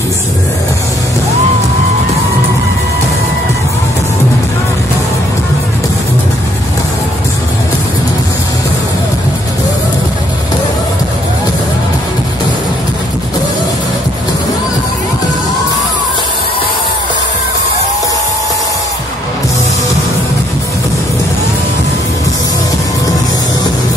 Jesus.